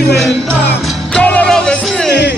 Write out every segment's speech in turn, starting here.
Byłem tam, kolorowe sny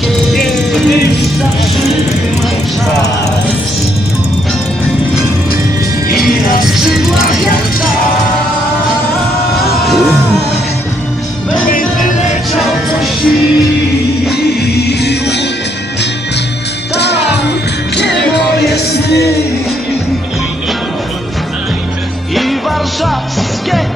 Kiedyś zatrzymał czas I na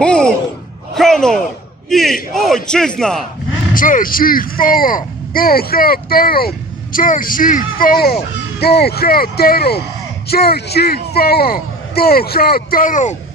Bóg, honor i ojczyzna! Cześć i chwała bohaterom! Cześć i chwała bohaterom! Cześć i chwała bohaterom!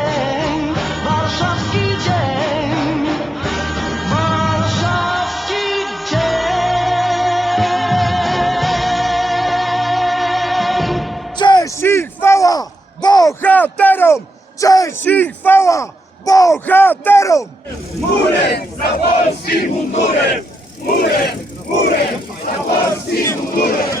Polskim mundurem! Murem, murem za polskim mundurem!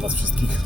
Was wszystkich.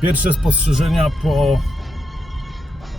Pierwsze spostrzeżenia po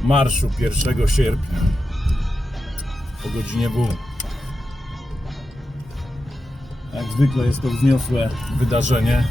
marszu 1 sierpnia o godzinie W. Jak zwykle jest to wzniosłe wydarzenie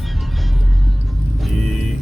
i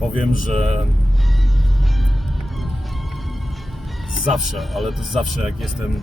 powiem, że zawsze, ale to zawsze jak jestem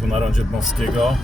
tu na rondzie Dmowskiego,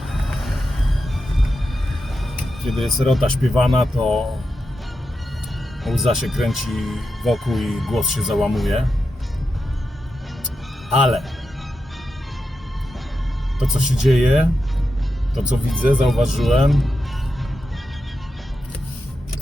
kiedy jest rota śpiewana, to łza się kręci wokół i głos się załamuje. Ale to, co się dzieje, to, co widzę, zauważyłem,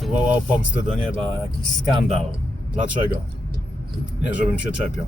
to woła o pomstę do nieba, jakiś skandal. Dlaczego? Nie, żebym się czepiał.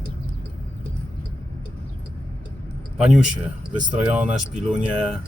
Paniusie, wystrojone, szpilunie,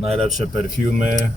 najlepsze perfumy,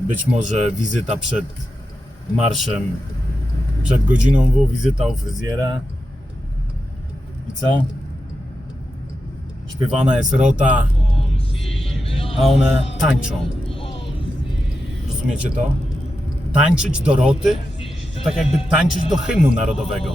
być może wizyta przed marszem, przed godziną W, wizyta u fryzjera. I co? Śpiewana jest rota, a one tańczą. Rozumiecie to? Tańczyć do roty? To tak jakby tańczyć do hymnu narodowego.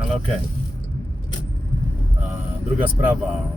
Ale okej. A Druga sprawa.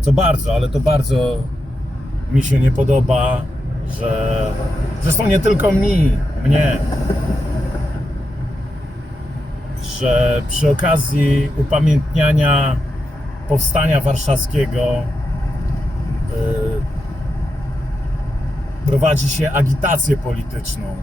Co bardzo, ale to bardzo mi się nie podoba, że zresztą nie tylko mi, mnie, że przy okazji upamiętniania powstania warszawskiego yy, prowadzi się agitację polityczną.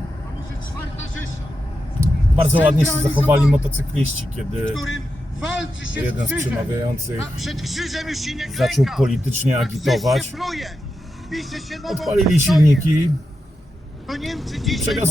Bardzo ładnie się zachowali motocykliści, kiedy jeden z przemawiających zaczął politycznie agitować. Odpalili silniki, oni byli tak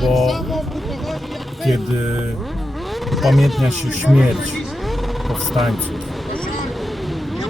Bo kiedy upamiętnia się śmierć powstańców,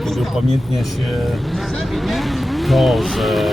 kiedy upamiętnia się to, że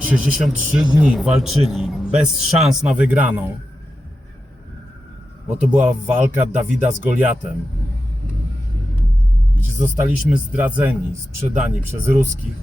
63 dni walczyli bez szans na wygraną, bo to była walka Dawida z Goliatem, gdzie zostaliśmy zdradzeni, sprzedani przez ruskich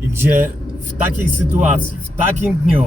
i gdzie w takiej sytuacji, w takim dniu,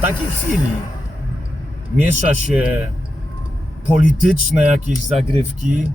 w takiej chwili miesza się polityczne jakieś zagrywki,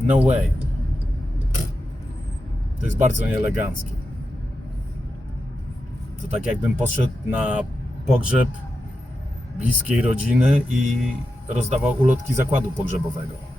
no way. To jest bardzo nieeleganckie. To tak jakbym poszedł na pogrzeb bliskiej rodziny i rozdawał ulotki zakładu pogrzebowego.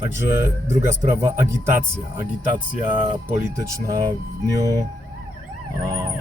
Także druga sprawa, agitacja. Agitacja polityczna w dniu a,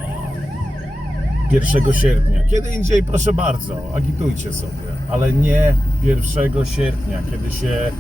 1 sierpnia. Kiedy indziej, proszę bardzo, agitujcie sobie, ale nie 1 sierpnia, kiedy się,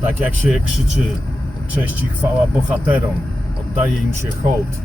tak jak się krzyczy, cześć i chwała bohaterom, oddaje im się hołd.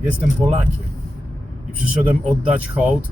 Jestem Polakiem i przyszedłem oddać hołd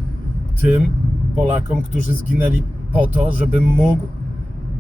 tym Polakom, którzy zginęli po to, żebym mógł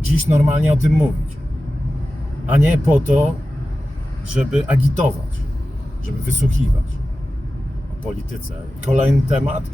dziś normalnie o tym mówić, a nie po to, żeby agitować, żeby wysłuchiwać o polityce. Kolejny temat.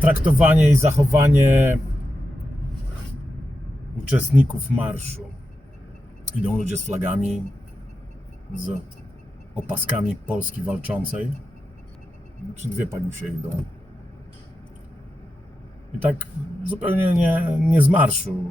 Traktowanie i zachowanie uczestników marszu. Idą ludzie z flagami, z opaskami Polski walczącej. Znaczy dwie paniusie idą. I tak zupełnie nie, nie z marszu,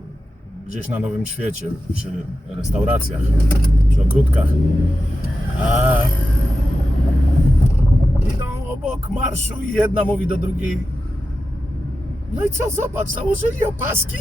gdzieś na Nowym Świecie, przy restauracjach, przy ogródkach. A idą obok marszu i jedna mówi do drugiej no i co, zobacz, założyli opaski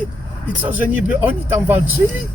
i co, że niby oni tam walczyli?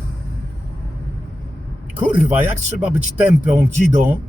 Kurwa, jak trzeba być tępą dzidą,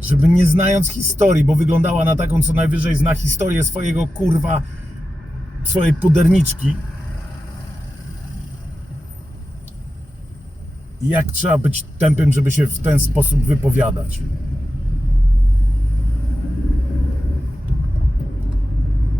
żeby nie znając historii, bo wyglądała na taką, co najwyżej zna historię swojego kurwa, swojej puderniczki. Jak trzeba być tępym, żeby się w ten sposób wypowiadać?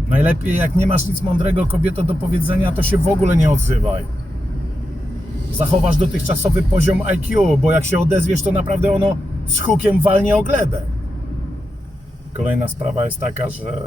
Najlepiej, jak nie masz nic mądrego kobieto do powiedzenia, to się w ogóle nie odzywaj. Zachowasz dotychczasowy poziom IQ, bo jak się odezwiesz, to naprawdę ono z hukiem walnie o glebę. Kolejna sprawa jest taka, że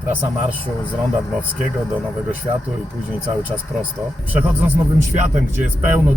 trasa marszu z Ronda Dmowskiego do Nowego Światu i później cały czas prosto. Przechodząc Nowym Światem, gdzie jest pełno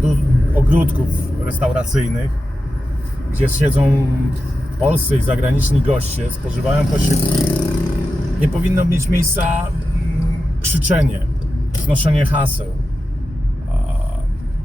ogródków restauracyjnych, gdzie siedzą polscy i zagraniczni goście, spożywają posiłki, nie powinno mieć miejsca mm, krzyczenie, znoszenie haseł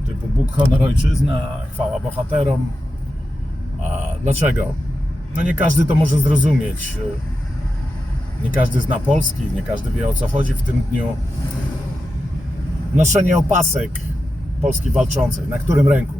typu Bóg, honor, ojczyzna, chwała bohaterom. A dlaczego? No nie każdy to może zrozumieć. Nie każdy zna polski, nie każdy wie o co chodzi w tym dniu. Noszenie opasek Polski walczącej. Na którym ręku?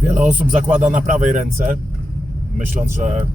Wiele osób zakłada na prawej ręce, myśląc, że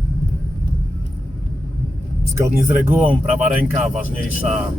zgodnie z regułą prawa ręka ważniejsza,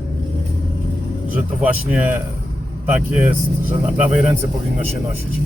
że to właśnie tak jest, że na prawej ręce powinno się nosić.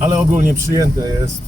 Ale ogólnie przyjęte jest,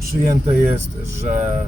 przyjęte jest, że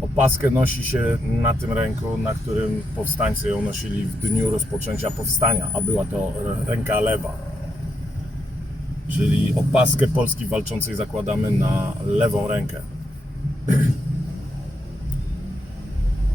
opaskę nosi się na tym ręku, na którym powstańcy ją nosili w dniu rozpoczęcia powstania, a była to ręka lewa. Czyli opaskę Polski walczącej zakładamy na lewą rękę.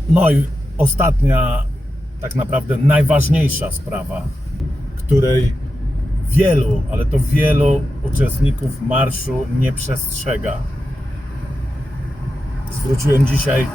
No i ostatnia, tak naprawdę najważniejsza sprawa, której wielu, ale to wielu uczestników marszu nie przestrzega. Zwróciłem dzisiaj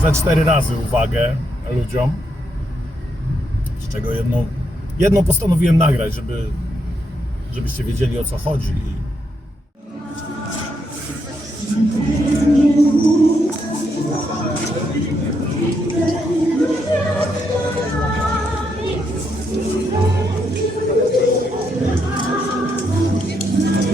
ze cztery razy uwagę ludziom, z czego jedną, jedną postanowiłem nagrać, żeby, żebyście wiedzieli o co chodzi.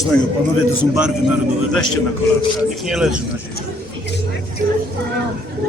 Strasznego. Panowie, to są barwy narodowe. Weźcie na kolanka, niech nie leży na ziemi.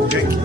Dzięki.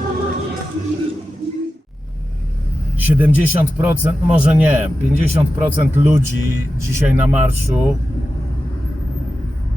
70%, może nie, 50% ludzi dzisiaj na marszu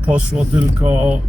poszło tylko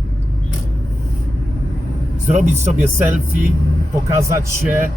zrobić sobie selfie, pokazać się,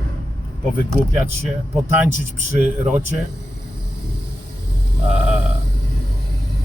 powygłupiać się, potańczyć przy rocie. A,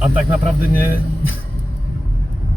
a tak naprawdę nie,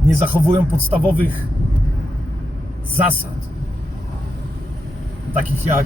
nie zachowują podstawowych zasad. Takich jak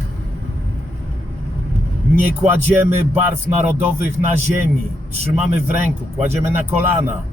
nie kładziemy barw narodowych na ziemi, trzymamy w ręku, kładziemy na kolana.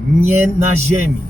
Nie na ziemi.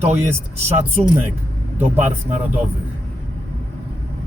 To jest szacunek do barw narodowych.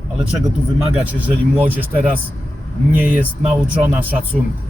Ale czego tu wymagać, jeżeli młodzież teraz nie jest nauczona szacunku?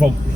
W ogóle.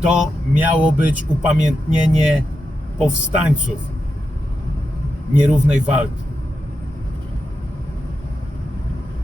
To miało być upamiętnienie powstańców nierównej walki.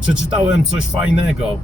Przeczytałem coś fajnego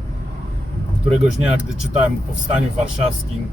któregoś dnia, gdy czytałem o powstaniu warszawskim,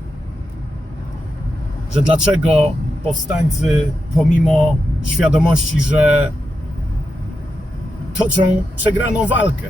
że dlaczego powstańcy, pomimo świadomości, że toczą przegraną walkę,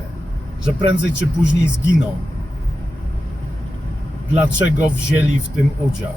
że prędzej czy później zginą, dlaczego wzięli w tym udział?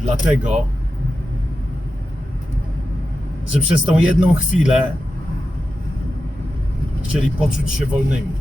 Dlatego, że przez tą jedną chwilę chcieli poczuć się wolnymi,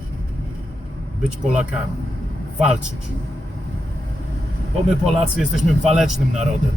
być Polakami, walczyć. Bo my Polacy jesteśmy walecznym narodem,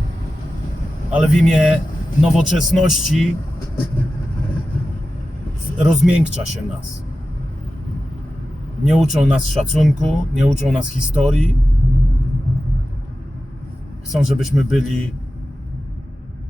ale w imię nowoczesności rozmiękcza się nas. Nie uczą nas szacunku, nie uczą nas historii. Chcą, żebyśmy byli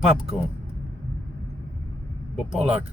papką, bo Polak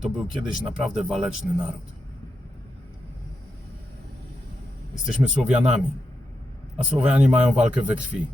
to był kiedyś naprawdę waleczny naród. Jesteśmy Słowianami, a Słowianie mają walkę we krwi.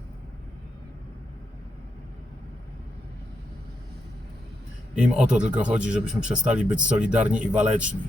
Im o to tylko chodzi, żebyśmy przestali być solidarni i waleczni.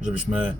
Żebyśmy,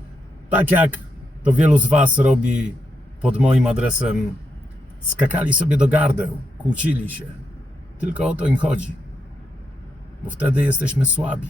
tak jak to wielu z Was robi pod moim adresem, skakali sobie do gardeł, kłócili się. Tylko o to im chodzi. Bo wtedy jesteśmy słabi.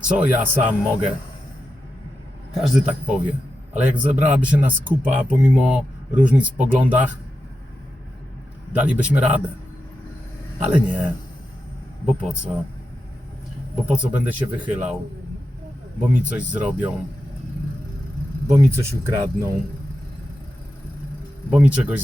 Co ja sam mogę? Każdy tak powie. Ale jak zebrałaby się nas kupa, pomimo różnic w poglądach, dalibyśmy radę. Ale nie. Bo po co? Bo po co będę się wychylał? Bo mi coś zrobią. Bo mi coś ukradną. Bo mi czegoś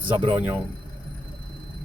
zabronią.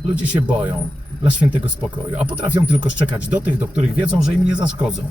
Ludzie się boją dla świętego spokoju, a potrafią tylko szczekać do tych, do których wiedzą, że im nie zaszkodzą.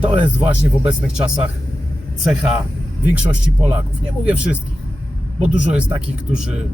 To jest właśnie w obecnych czasach cecha większości Polaków. Nie mówię wszystkich, bo dużo jest takich, którzy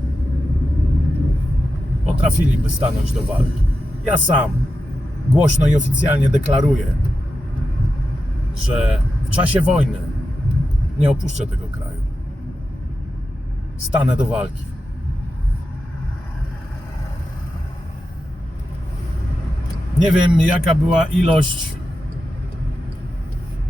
potrafiliby stanąć do walki. Ja sam głośno i oficjalnie deklaruję, że w czasie wojny nie opuszczę tego kraju. Stanę do walki. Nie wiem, jaka była ilość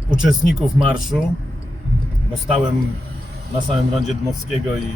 uczestników marszu, bo stałem na samym rondzie Dmowskiego i,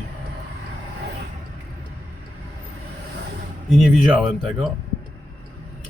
i nie widziałem tego,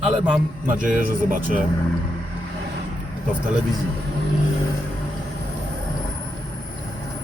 ale mam nadzieję, że zobaczę to w telewizji.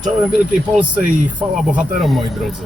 Czołem Wielkiej Polsce i chwała bohaterom, moi drodzy.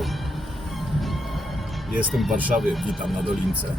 Jestem w Warszawie, witam na Dolince.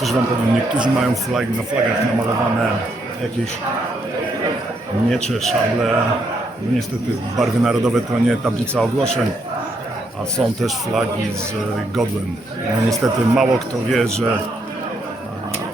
Coś wam powiem, niektórzy mają flag, na flagach namalowane jakieś miecze, szable. No niestety barwy narodowe to nie tablica ogłoszeń, a są też flagi z godłem. No niestety mało kto wie, że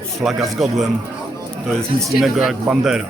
flaga z godłem to jest nic innego jak bandera.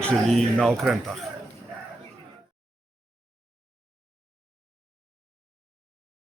czyli na okrętach.